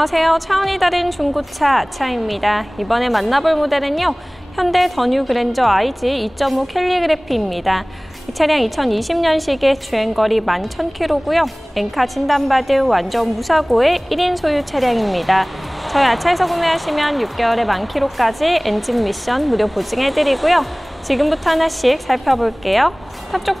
안녕하세요. 차원이 다른 중고차 아차입니다. 이번에 만나볼 모델은요. 현대 더뉴 그랜저 IG 2.5 캘리그래피입니다. 이 차량 2020년식의 주행거리 11,000km고요. 엔카 진단받은 완전 무사고의 1인 소유 차량입니다. 저희 아차에서 구매하시면 6개월의 만 킬로까지 엔진 미션 무료 보증해드리고요. 지금부터 하나씩 살펴볼게요. 탑쪽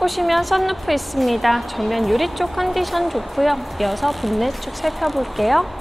보시면 썬루프 있습니다. 전면 유리 쪽 컨디션 좋고요. 이어서 본넷 쪽 살펴볼게요.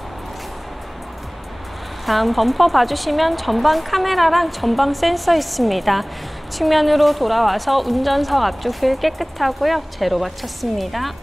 다음 범퍼 봐주시면 전방 카메라랑 전방 센서 있습니다. 측면으로 돌아와서 운전석 앞쪽 휠 깨끗하고요. 제로 맞췄습니다.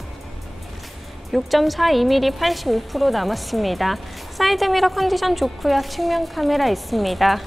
6.42mm 85% 남았습니다. 사이드 미러 컨디션 좋고요. 측면 카메라 있습니다.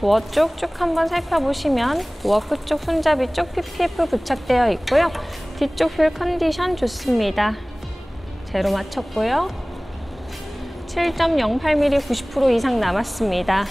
도어 쪽 쭉 한번 살펴보시면 도어 끝 쪽 손잡이 쪽 PPF 부착되어 있고요. 뒤쪽 휠 컨디션 좋습니다. 제로 맞췄고요. 7.08mm 90% 이상 남았습니다.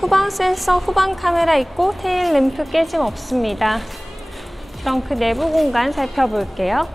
후방 센서, 후방 카메라 있고 테일 램프 깨짐 없습니다. 트렁크 내부 공간 살펴볼게요.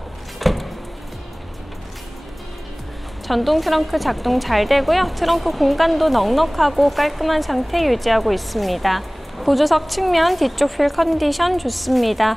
전동 트렁크 작동 잘 되고요. 트렁크 공간도 넉넉하고 깔끔한 상태 유지하고 있습니다. 보조석 측면 뒤쪽 휠 컨디션 좋습니다.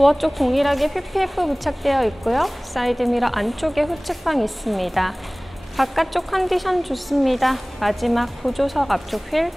도어 쪽 동일하게 PPF 부착되어 있고요. 사이드 미러 안쪽에 후측방 있습니다. 바깥쪽 컨디션 좋습니다. 마지막 보조석 앞쪽 휠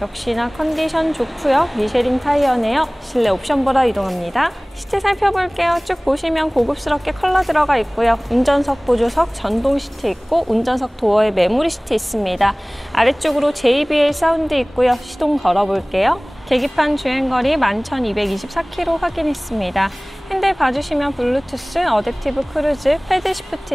역시나 컨디션 좋고요. 미쉐린 타이어네요. 실내 옵션 보러 이동합니다. 시트 살펴볼게요. 쭉 보시면 고급스럽게 컬러 들어가 있고요. 운전석 보조석 전동 시트 있고 운전석 도어에 메모리 시트 있습니다. 아래쪽으로 JBL 사운드 있고요. 시동 걸어볼게요. 계기판 주행거리 11,224km 확인했습니다. 핸들 봐주시면 블루투스, adaptive cruise, paddle shift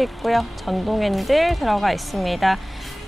있고요. 전동 핸들 들어가 있습니다.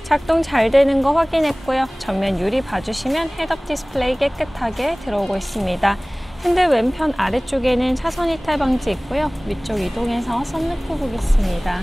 작동 잘 되는 거 확인했고요. 전면 유리 봐주시면 헤드업 디스플레이 깨끗하게 들어오고 있습니다. 핸들 왼편 아래쪽에는 차선 이탈 방지 있고요. 위쪽 이동해서 썬루프 보겠습니다.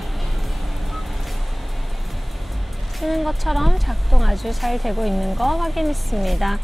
쓰는 것처럼 작동 아주 잘 되고 있는 거 확인했습니다.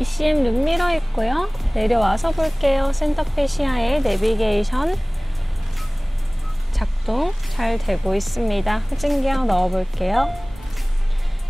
ECM 룸미러 있고요. 내려와서 볼게요. center fascia에 내비게이션 작동 잘 되고 있습니다. 후진기어 넣어볼게요.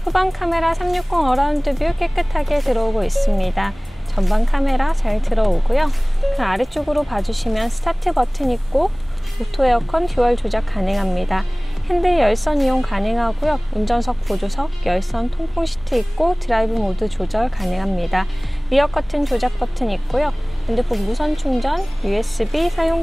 후방 카메라 360 around view 깨끗하게 들어오고 있습니다. 전방 카메라 잘 들어오고요. 그 아래쪽으로 봐주시면 스타트 버튼 있고 auto 에어컨 dual 조작 가능합니다. 핸들 열선 이용 가능하고요. 운전석 보조석, 열선 통풍 시트 있고 드라이브 모드 조절 가능합니다. rear 커튼 조작 버튼 있고요. 핸드폰 무선 충전, USB 사용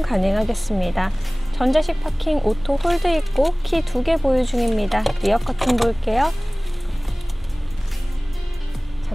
가능하겠습니다. 전자식 파킹 auto hold 있고 키 두 개 보유 중입니다. rear 커튼 볼게요.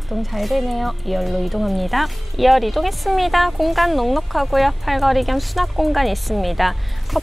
작동 잘 되네요. 2열로 이동합니다. 2열 이동했습니다. 공간 넉넉하고요. 팔걸이 겸 수납 공간 있습니다.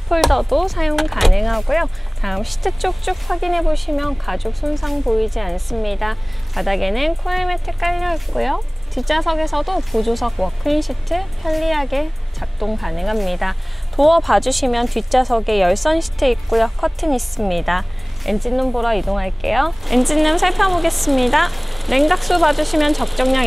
컵홀더도 사용 가능하고요. 다음 시트 쪽 쭉 확인해 보시면 가죽 손상 보이지 않습니다. 바닥에는 코일 매트 깔려 있고요. 뒷좌석에서도 보조석 walk-in 시트 편리하게 작동 가능합니다. 도어 봐주시면 뒷좌석에 열선 시트 있고요. 커튼 있습니다. 엔진룸 보러 이동할게요. 엔진룸 살펴보겠습니다. 냉각수 봐주시면 적정량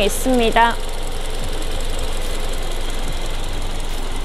있습니다.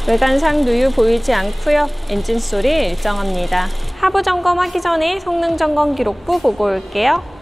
외관상 누유 보이지 않고요. 엔진 소리 일정합니다. 하부 점검하기 전에 성능 점검 기록부 보고 올게요.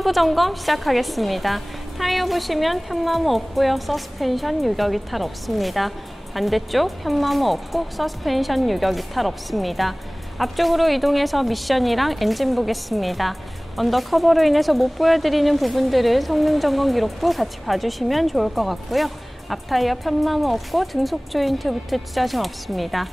하부 점검 시작하겠습니다. 타이어 보시면 편마모 없고요. 서스펜션 유격 이탈 없습니다. 반대쪽 편마모 없고 서스펜션 유격 이탈 없습니다. 앞쪽으로 이동해서 미션이랑 엔진 보겠습니다. undercover로 인해서 못 보여드리는 부분들을 성능 점검 기록부 같이 봐주시면 좋을 것 같고요. 앞타이어 편마모 없고 등속 조인트 boot 찢어짐 없습니다.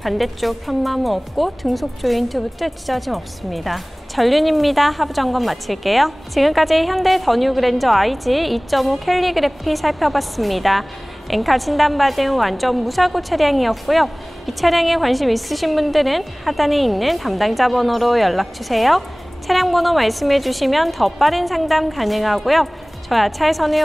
반대쪽 편마모 없고 등속 조인트 boot 찢어짐 없습니다. 전륜입니다. 하부 점검 마칠게요. 지금까지 현대 더뉴 그랜저 IG 2.5 캘리그래피 살펴봤습니다. 엔카 진단받은 완전 무사고 차량이었고요. 이 차량에 관심 있으신 분들은 하단에 있는 담당자 번호로 연락주세요. 차량 번호 말씀해 주시면 더 빠른 상담 가능하고요. 저희 아차에서는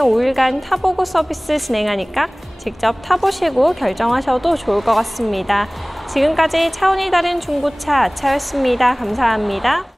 5일간 타보고 서비스 진행하니까 직접 타보시고 결정하셔도 좋을 것 같습니다. 지금까지 차원이 다른 중고차 아차였습니다. 감사합니다.